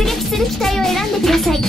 出撃する機体を選んでください。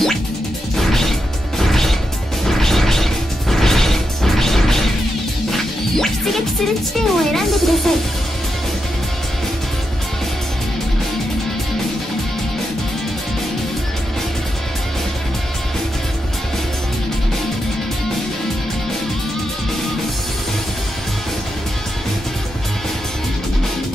出撃する地点を選んでください。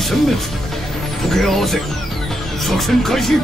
殲滅時計合わせ作戦開始。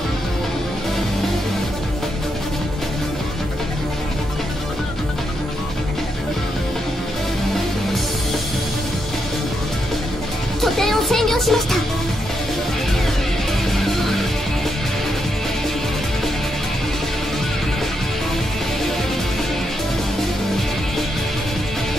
拠点を占領しました。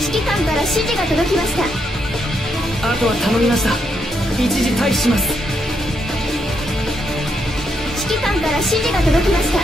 指揮官から指示が届きました。あとは頼みました。一時退避します。指揮官から指示が届きました。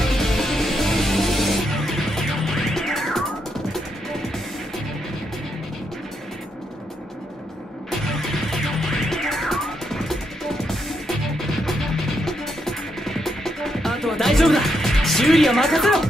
あとは大丈夫だ。修理は任せろ。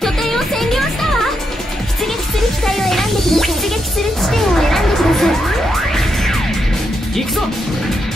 拠点を占領したわ。出撃する機体を選んでください。出撃する地点を選んでください。行くぞ。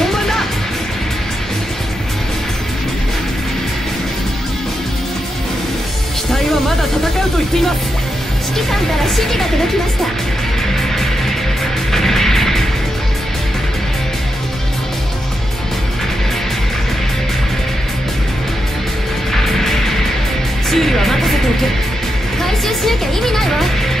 しなきゃ意味ないわ。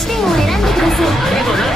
地点を選んでください。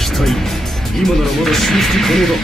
機体今ならまだ修復可能だ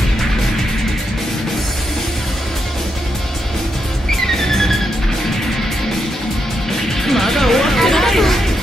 まだ終わってない。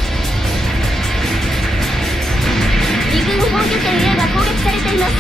点 A が攻撃されています。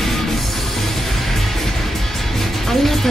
ありがとう。こ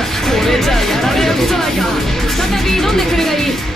れじゃやられるないか。再び挑んでくるがいい。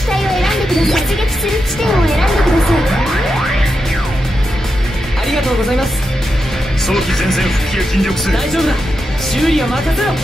機体を選んでください。出撃する地点を選んでください。ありがとうございます。早期前線復帰を尽力する。大丈夫だ。修理は任せろ。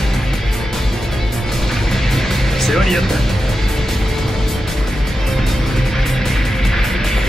世話になった。こ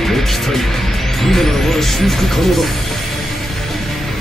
の機体今ならまだ修復可能だ。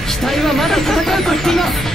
機体はまだ戦うと言っています。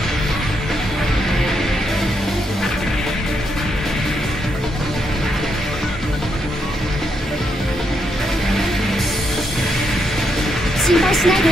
心配しないで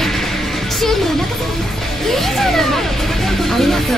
修理は任せていいじゃないありがとう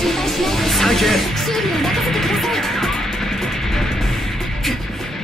心配しないで修理は任せてください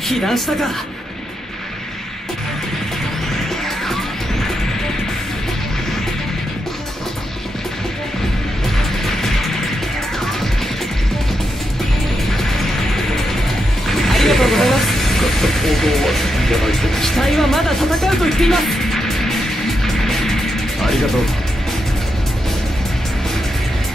被弾したか。っていますありがとう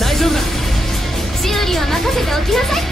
大丈夫だ。修理は任せておきなさいって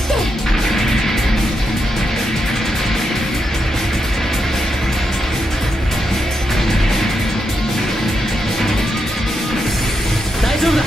大丈夫だ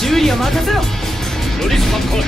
修理は任せろ。ノリスパッカー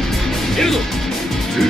出るぞ。え？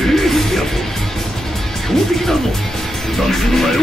え？や標的だぞ油断するなよ。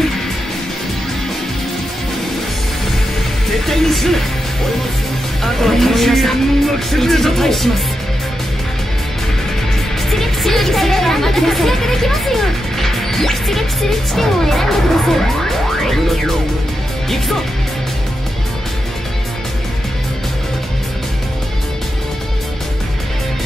絶対に死ぬなあとは頼みました。一時たぞ退避します。出撃する機体がまた活躍できますよ。出撃する地点を選んでください。行くぞ。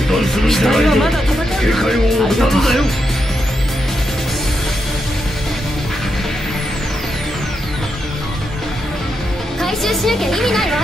油断するん機じゃないぞ体はまだ戦う。警戒を怠るなよ回収しなきゃ意味ないわ。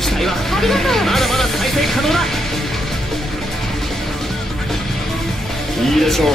機体はありがとう。まだまだ再生可能だ。いいでしょう。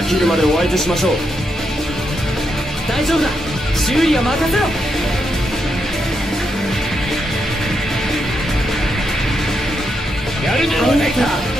飽きるまでお相手しましょう。大丈夫だ。修理は任せろ。やるではないか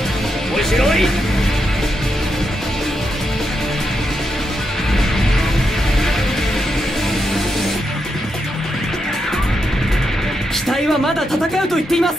はまだ戦うと言っています。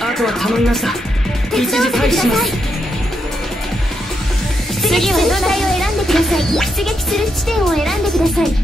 あとは頼みました。一時退避します。次は機体を選んでくだ？さい出撃する地点を選んでください。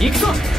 行くぞ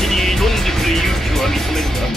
私に挑んでくる勇気は認めるが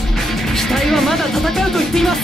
機体はまだ戦うと言っています。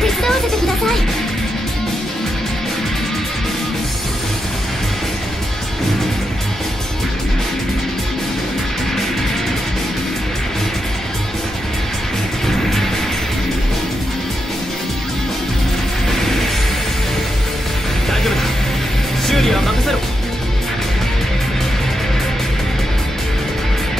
手伝わせてください。大丈夫だ。修理は任せろ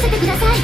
せてください。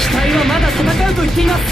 機体はまだ戦うと言っています。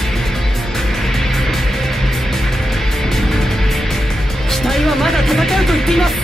機体はまだ戦うと言っています。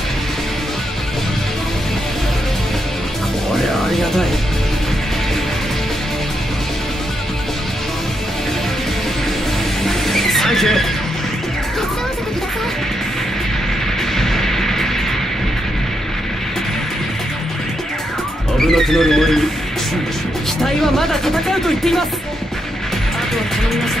っています。あとは頼みました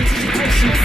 一時退避します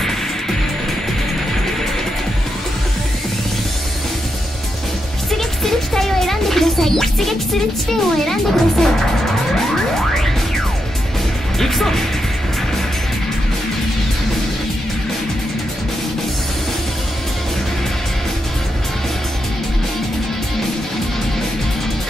出する機体を選んでください。出撃する地点を選んでください。行くぞ。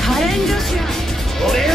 火炎女子や俺は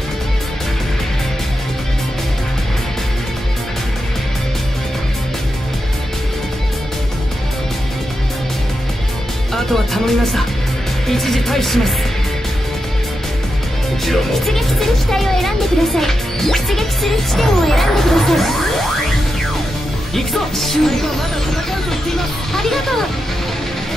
あとは頼みました。一時退避します。こちらも。出撃する機体を選んでください。出撃する地点を選んでください。行くぞ。修理はまだ戦うと言っています。ありがとう。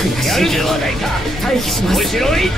悔やるしいではないか。退避します。面白い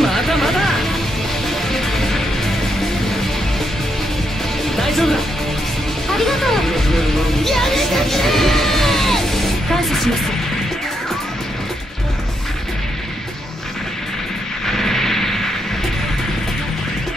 まだまだ。大丈夫だ。ありがとう感謝します。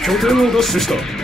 拠点を奪取した。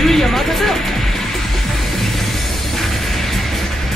修理は任せろ。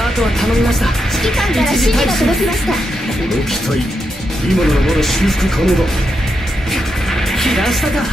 あとは頼みました。指揮官から指示が届きました。この機体今ならまだ修復可能だ。被弾したか。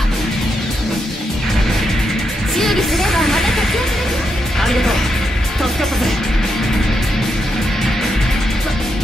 修理すればまた活躍できますありがとう。助かったぜ。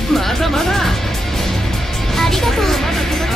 ままだまだ。ありがとう。あ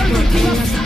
とは頼みました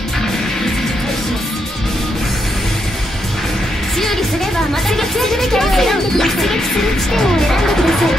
すればまた活躍できますよ出撃する地点を選んでください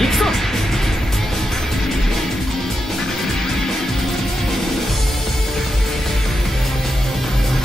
行くぞ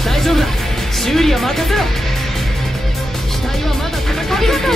大丈夫。だ修理は任せろ機体はまだ戦うありがとう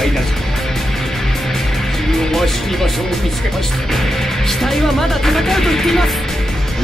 アイナさん自分は死に場所を見つけました機体はまだ戦うと言っています。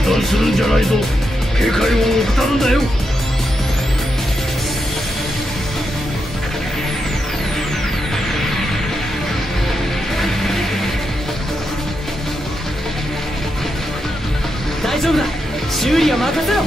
油断するんじゃないぞ。警戒を怠るんだよ。大丈夫だ。修理は任せろ。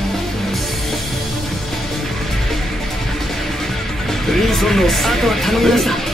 プリンソンのあとは頼みました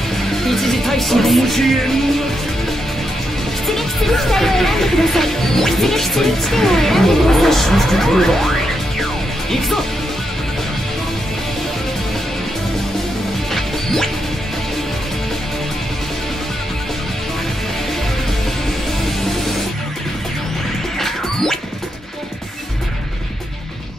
一時退避しますもし縁が出撃する機体を選んでください出撃する地点を選んでください修復可能だ行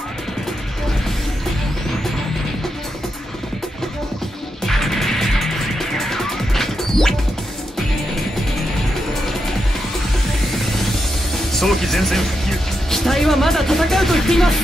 く早期前線復旧。機体はまだ戦うと言っています。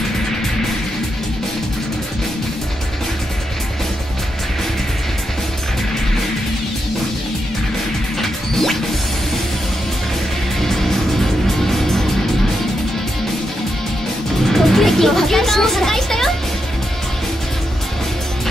突撃を破壊しました。よ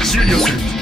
修理をする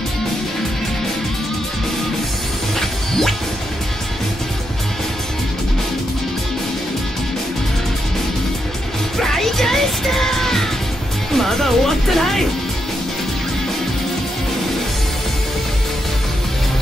まだ終わってない。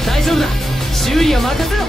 大丈夫だ。修理は任せろ。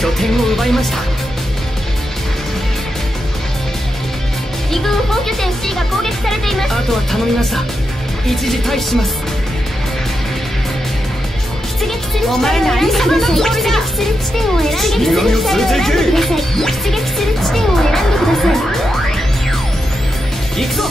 拠点を奪いました。二軍本拠点 C が攻撃されています。あとは頼みました。一時退避します。出撃する地点をお前選んでください。出撃する地点を選んでください出撃する地点を選んでください。行くぞ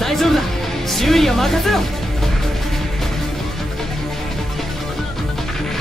大丈夫だ。修理は任せろ。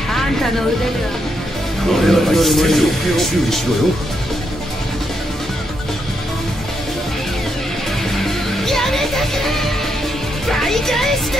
あんたの腕では彼らが生きてるよ修理しろよ。やめてくれ。倍返しだ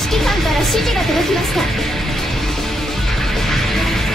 指揮官から指示が届きました。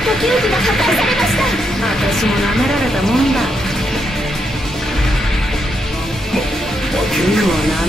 呼吸器が破壊されました。私も舐められたもんだ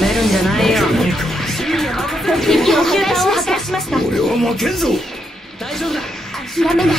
めるんじゃないよ。しました。俺は負けんぞ。大丈夫だ。諦めない。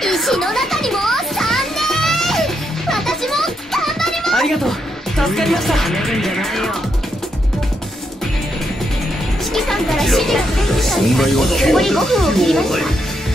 石の中にも3年私も頑張ります。ありがとう。助かりました。舐めるんじゃないよ。指揮官から指示が届きました損害は残り5分を切りました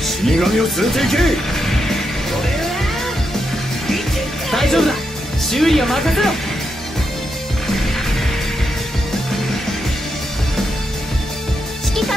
死神を連れて行け。大丈夫だ。修理は任せろ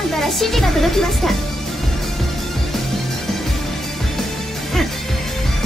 官から指示が届きました。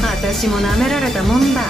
私も舐められたもんだ。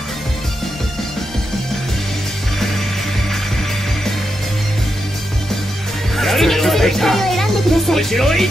や出撃する機体を選んでください。面白い。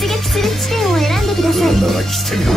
出撃する地点を選んでください。なら来てみろ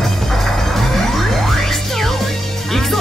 行くぞ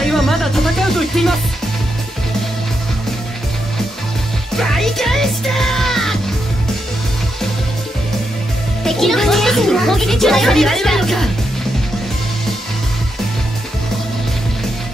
機体はまだ戦うと言っています。倍返しだ敵の砲撃が攻撃中されました。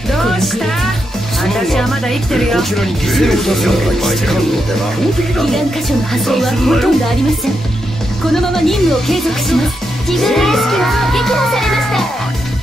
どうした？私はまだ生きてるよ。こちらに犠牲を出せば来てくる。のでは箇所の破損はほとんどありません。このまま任務を継続します。自分の意識は撃破されました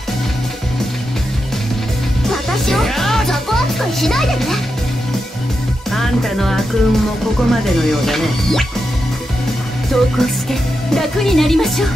雑魚扱いしないでね。あんたの悪運もここまでのようだね。投降して楽になりましょう。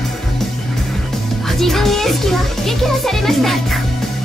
自分意識は撃破されました。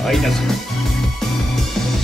アイナさん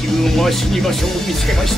自分は死に場所を見つけまし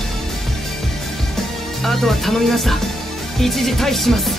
た。あとは頼みました。一時退避します。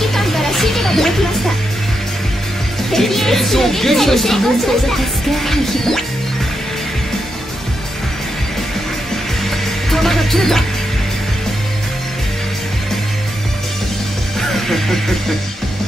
指揮官から指示が届きました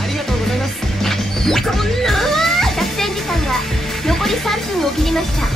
ありがとうございますこんな作戦時間が残り3分を切りました。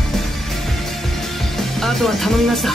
あとは頼みました。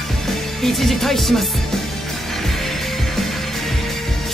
一時退避します。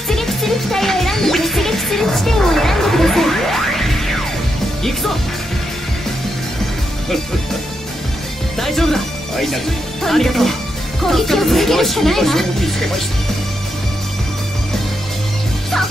出撃する機体を選んで出撃する地点を選んでください行くぞ。大丈夫だ。アイナさんありがとう。攻撃を続けるしかないわ。こだ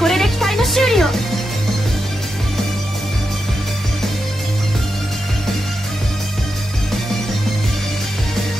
これで機体の修理を。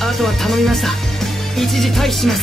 あとは頼みました。一時退避します。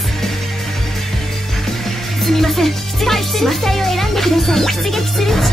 すみません。出撃する機体を選んでください出撃する地点を選んでく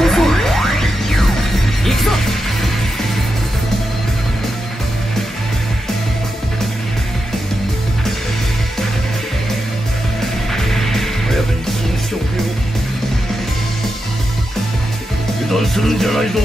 ださい。行くぞ早めにそうしておけよ油断するんじゃないぞ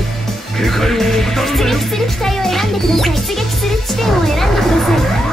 警戒を怠るなよ出撃する機体を選んでください出撃する地点を選んでください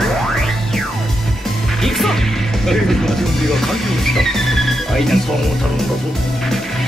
行くぞ兵の準備が完了したアイナさんを頼んだぞ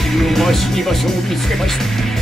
自分は死に場所を見つけました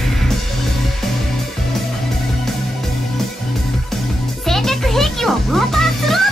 兵器を分搬するのだ。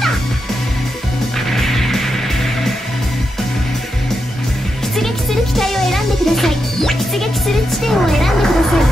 出撃する機体を選んでください。出撃する地点を選んでください。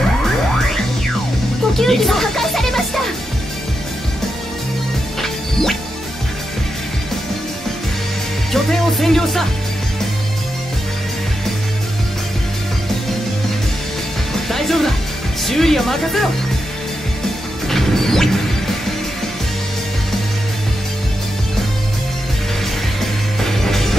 呼吸器が破壊されました。拠点を占領した。大丈夫だ。修理は任せろ。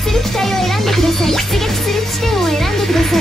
する機体を選んでください。出撃する地点を選んでください。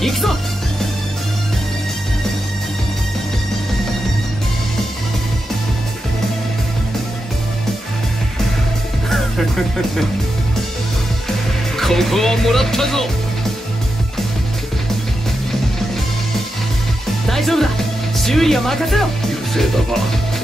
行くぞ。ここはもらったぞ。大丈夫だ。修理は任せろ。優勢だがう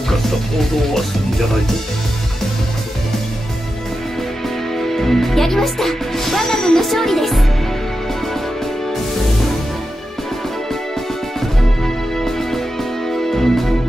かつな行動はするんじゃないぞやりました。我が軍の勝利です。個